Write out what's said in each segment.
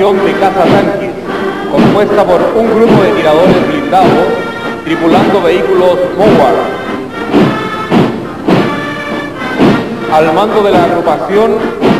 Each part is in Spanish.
de Casa Tanques, compuesta por un grupo de tiradores blindados tripulando vehículos Mowar. Al mando de la agrupación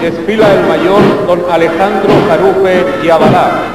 desfila el mayor don Alejandro Jarufe Yabalá.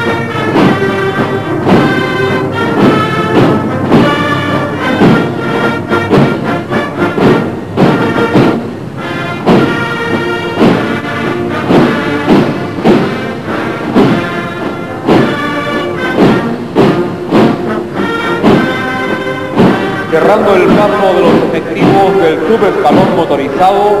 Cerrando el paso de los efectivos del subescalón motorizado,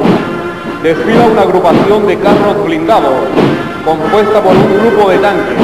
desfila una agrupación de carros blindados, compuesta por un grupo de tanques.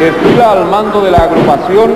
Desfila al mando de la agrupación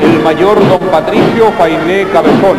el mayor don Patricio Fainé Cabezón.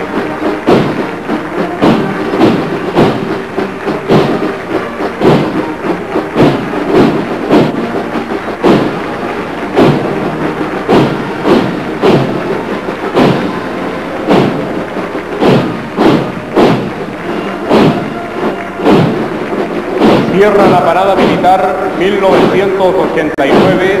1989,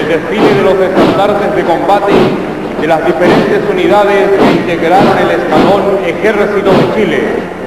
el desfile de los estandartes de combate de las diferentes unidades que integraron el escalón Ejército de Chile.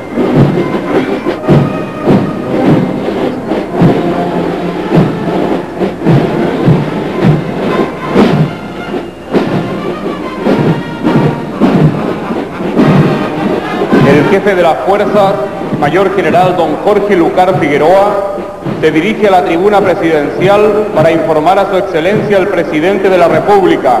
Jefe de las fuerzas, mayor general don Jorge Lucar Figueroa, se dirige a la tribuna presidencial para informar a su excelencia el presidente de la República,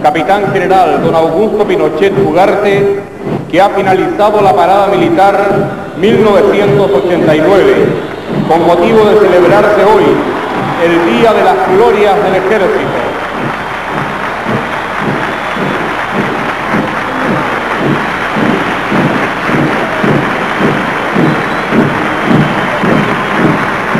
capitán general don Augusto Pinochet Ugarte, que ha finalizado la parada militar 1989, con motivo de celebrarse hoy el Día de las Glorias del Ejército.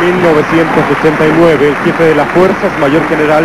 1989, el jefe de las fuerzas, mayor general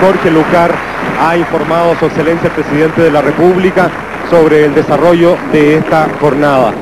Jorge Lucar, ha informado a su excelencia el presidente de la República sobre el desarrollo de esta jornada.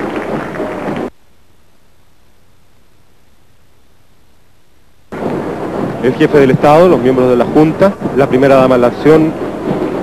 El jefe del Estado, los miembros de la Junta, la primera dama de la acción,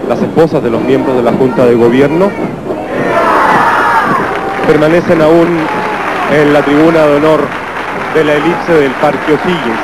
las esposas de los miembros de la Junta de Gobierno, permanecen aún en la tribuna de honor de la elipse del Parque O'Higgins.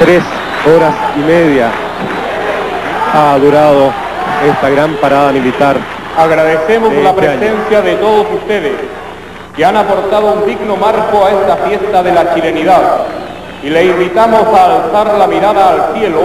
Tres horas y media ha durado esta gran parada militar. Agradecemos la este presencia de todos ustedes que han aportado un digno marco a esta fiesta de la chilenidad. y le invitamos a alzar la mirada al cielo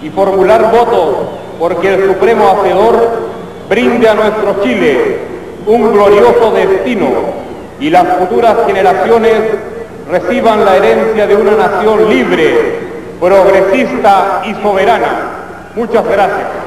y formular votos porque el Supremo Hacedor brinde a nuestro Chile un glorioso destino y las futuras generaciones reciban la herencia de una nación libre, progresista y soberana. Muchas gracias.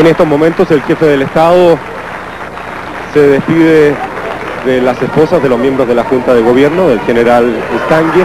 En estos momentos el jefe del Estado se despide de las esposas de los miembros de la Junta de Gobierno, del general Estangue,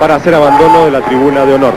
para hacer abandono de la tribuna de honor.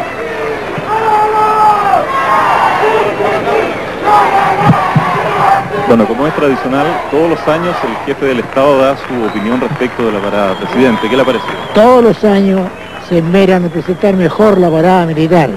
Bueno, como es tradicional, todos los años el jefe del Estado da su opinión respecto de la parada presidente. ¿Qué le parece? Todos los años se enmeran de presentar mejor la parada militar.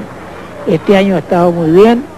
Este año ha estado muy bien,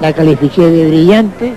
la califiqué de brillante,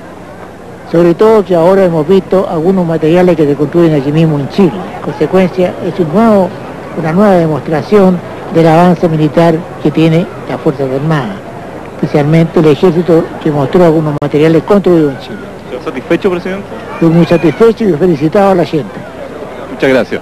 sobre todo que ahora hemos visto algunos materiales que se construyen allí mismo en Chile. En consecuencia, es un nuevo, una nueva demostración del avance militar que tiene las Fuerzas Armadas, especialmente el ejército que mostró algunos materiales construidos en Chile. ¿Está satisfecho, presidente? Estoy muy satisfecho y felicitado a la gente. Muchas gracias.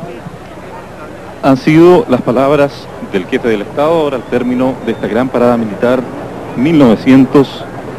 Han sido las palabras del jefe del Estado ahora al término de esta gran parada militar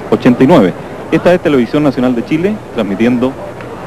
1989. Esta es Televisión Nacional de Chile, transmitiendo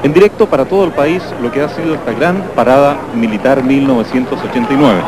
en directo para todo el país lo que ha sido esta gran parada militar 1989.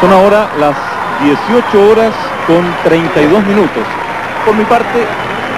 Son ahora las 18 horas con 32 minutos. Por mi parte,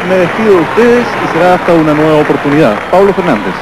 me despido de ustedes y será hasta una nueva oportunidad. Pablo Fernández.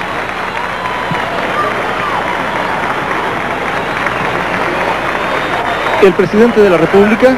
El presidente de la República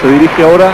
se dirige ahora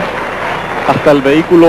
hasta el vehículo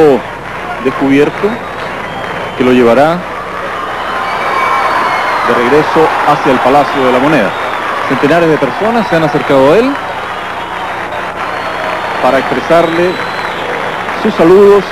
descubierto que lo llevará de regreso hacia el Palacio de la Moneda. Centenares de personas se han acercado a él para expresarle sus saludos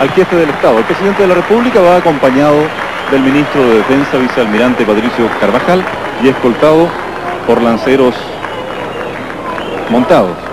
al jefe del Estado. El presidente de la República va acompañado del ministro de Defensa, vicealmirante Patricio Carvajal, y escoltado por lanceros montados.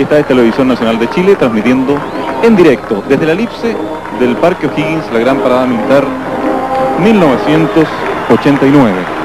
Esta es Televisión Nacional de Chile transmitiendo en directo desde la elipse del Parque O'Higgins, la Gran Parada Militar 1989.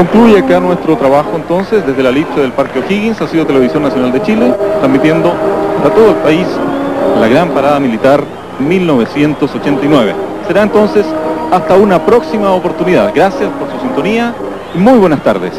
Concluye acá nuestro trabajo entonces desde la elipse del Parque O'Higgins, ha sido Televisión Nacional de Chile, transmitiendo a todo el país la Gran Parada Militar 1989. Será entonces hasta una próxima oportunidad. Gracias por su sintonía y muy buenas tardes.